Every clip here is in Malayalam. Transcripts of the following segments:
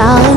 到。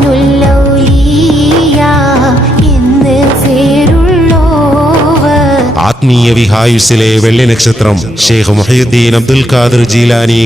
ആത്മീയ വിഹായുസിലെ വെള്ളി നക്ഷത്രം ഷെയ്ഖ് മുഹീദ്ദീൻ അബ്ദുൽ ഖാദർ ജീലാനി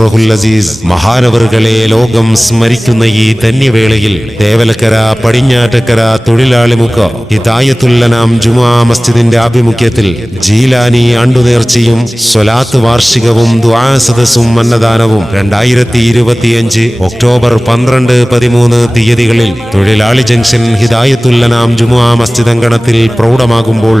അസീസ്. മഹാനവറുകളെ ലോകം സ്മരിക്കുന്ന ഈ ധന്യവേളയിൽ തേവലക്കര പടിഞ്ഞാറ്റക്കര തൊഴിലാളിമുക്ക് ഹിതായത്തുല്ലനാം ജുമാ മസ്ജിദിന്റെ ആഭിമുഖ്യത്തിൽ ജീലാനി ആണ്ടുനേർച്ചയും സ്വലാത്ത് വാർഷികവും ദ്വാ സദസ്സും അന്നദാനവും രണ്ടായിരത്തി ഇരുപത്തിയഞ്ച് ഒക്ടോബർ പന്ത്രണ്ട് പതിമൂന്ന് തീയതികളിൽ തൊഴിലാളി ജംഗ്ഷൻ ഹിദായത്തുല്ലനാം ജുമാ മസ്ജിദ് അങ്കണത്തിൽ പ്രൗഢമാകുമ്പോൾ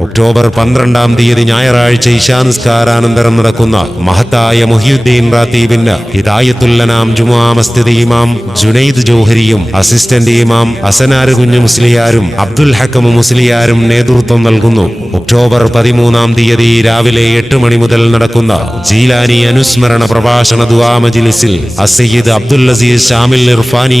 ഒക്ടോബർ പന്ത്രണ്ടാം തീയതി ഞായറാഴ്ച ഇശാനിസ്കാരാനന്തരം നടക്കുന്ന മഹത്തായ മുഹിയുദ്ദീൻ റാത്തീബിന് ഹിദായത്തുല്ലനാം ജുമാ മസ്ജിദ് ഇമാം ജുനൈദ് ജോഹരിയും അസിസ്റ്റന്റ് ഇമാം അസനാര് കുഞ്ഞു മുസ്ലിയാരും അബ്ദുൽ ഹക്കമു മുസ്ലിയാരും നേതൃത്വം നൽകുന്നു. ഒക്ടോബർ പതിമൂന്നാം തീയതി രാവിലെ എട്ട് മണി മുതൽ നടക്കുന്ന ജീലാനി അനുസ്മരണ പ്രഭാഷണ ദുആ മജിലിസിൽ അസയ്യിദ് അബ്ദുൽ അസീസ് ഷാമിൽ ഇർഫാനി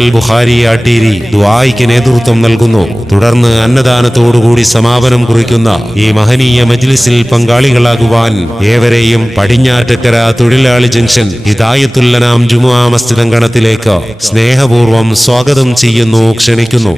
അൽ ബുഖാരി ആട്ടീരി ദുആയ്ക്ക് നേതൃത്വം നൽകുന്നു. തുടർന്ന് അന്നദാനത്തോടുകൂടി സമാപനം കുറിക്കുന്ന ഈ മഹനീയ മജ്ലിസിൽ പങ്കാളികളാകുവാൻ ഏവരെയും പടിഞ്ഞാറ്റക്കര തൊഴിലാളി ജംഗ്ഷൻ ഹിദായത്തുല്ലനാം ജുമുഅ മസ്ജിദ് അങ്കണത്തിലേക്ക് സ്നേഹപൂർവം സ്വാഗതം ചെയ്യുന്നു ക്ഷണിക്കുന്നു.